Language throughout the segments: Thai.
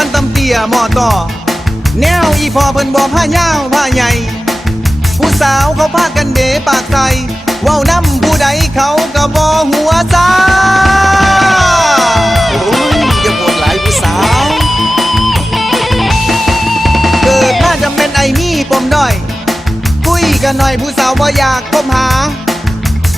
หมอต่อ แนวอีพอเพิ่นบอกผ้ายาวผ้าใหญ่ ผู้สาวเขาพากันเดปากใสเว้าน้ำผู้ใดเขาก็บอหัวจ้าโอ้ยอย่าปวดหลายผู้สาว เกิดมาจะเป็นไอ้นี่ปมด้อย คุยกันหน่อยผู้สาวบ่อยากคบหา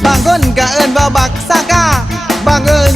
บางคนก็เอิ้นว่าบักซากาบางเอิ้น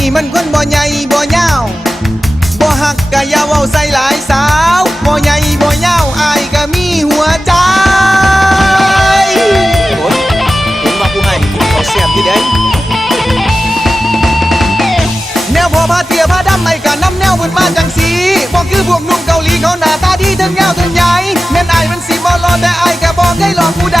แนวพาเทียพาดำไม่กันน้ำแนวบนมาจังสีบอกคือพวกนุ่มเกาหลีเขาหน้าตาดีทั้งาเทั้งใหญ่แม่นไอ้มันสีบอลอแต่ไอ้ก็บอกได้หลอกผู้ใด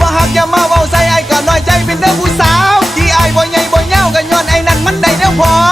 บ่หักอย่ามาเว้าใส่ไอ้ก็น้อยใจเป็นเด้อผู้สาวที่ไอ้บ่ใหญ่บ่เงาก็ย้อนไอ้นั่นมันได้แนวพอแม่นไอ้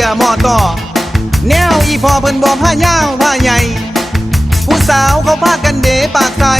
ยหมอต่อ แนวอีพอเพิ่นบอกผ้ายาวผ้าใหญ่ ผู้สาวเขาพากันเดปากใส่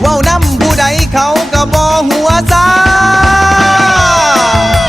เว้าน้ำผู้ใดเขาก็บอหัวจ้า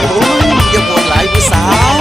โอ้ยอย่าปวดหลายผู้สาว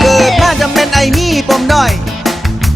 เกิดมาจะเป็นไอ้นี่ปมด้อย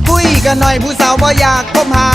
คุยกันหน่อยผู้สาวบ่อยากคบหา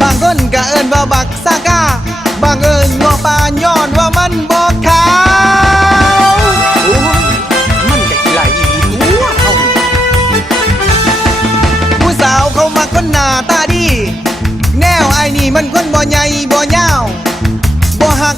บางคนก็เอิ้นว่าบักซากาบางเอิ้นงอปลาย้อนว่ามันบ่ขา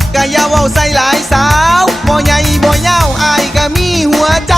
กก็อย่าเว้าใส่หลายสาวบ่ใหญ่บ่ยาวอายก็มีหัวใจ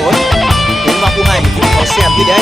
โอ้ยเห็นว่าผู้ให้กินข้าวแซ่บอยู่เด้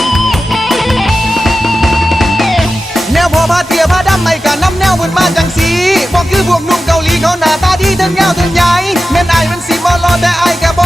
แนวพอพาเทียพาดำไม่กันน้ำแนวบนมาจังสีบอกคือพวกหนุ่มเกาหลีเขาหน้าตาดีทั้งยาวทั้งใหญ่แม่นไอ้มันสีบอลอแต่ไอ้ก็บอกได้หลอกผู้ใดบ่